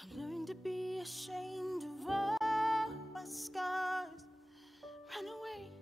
I learned to be ashamed of all my scars. Run away,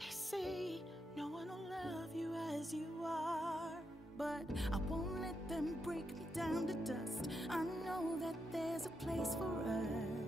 they say no one will love you as you are. But I won't let them break me down to dust. I know that there's a place for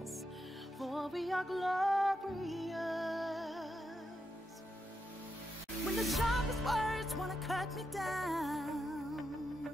us, for we are glorious. When the sharpest words wanna cut me down,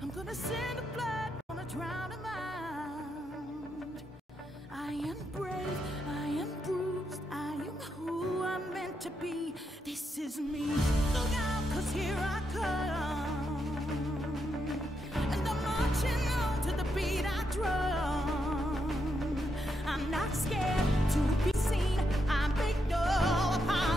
I'm gonna send the blood,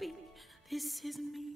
be. This is me.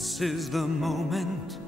This is the moment.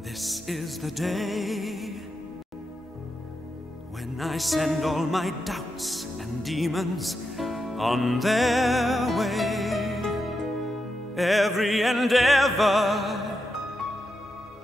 This is the day when I send all my doubts and demons on their way. Every endeavor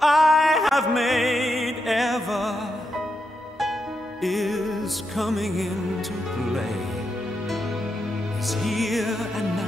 I have made ever is coming into play. Is here and now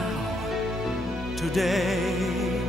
today.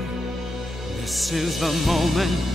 This is the moment.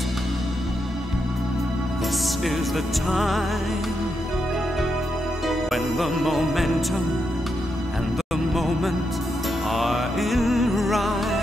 This is the time when the momentum and the moment are in rhyme.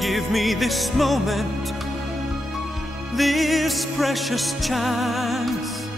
Give me this moment, this precious chance.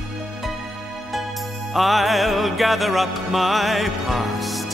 I'll gather up my past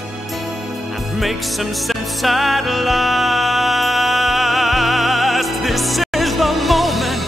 make some sense at last. This is the moment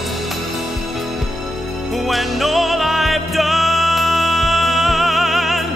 when all I've done,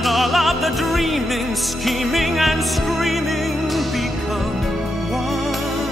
all of the dreaming, scheming, and screaming become one.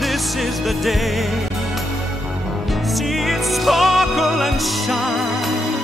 This is the day. See it sparkle and shine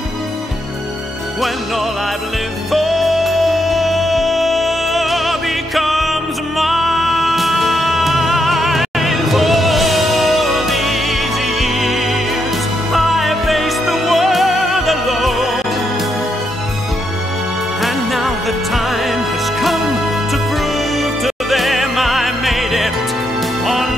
when all I've lived for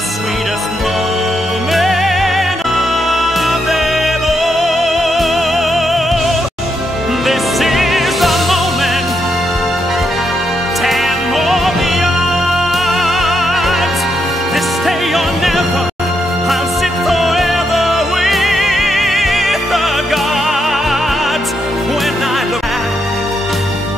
sweetest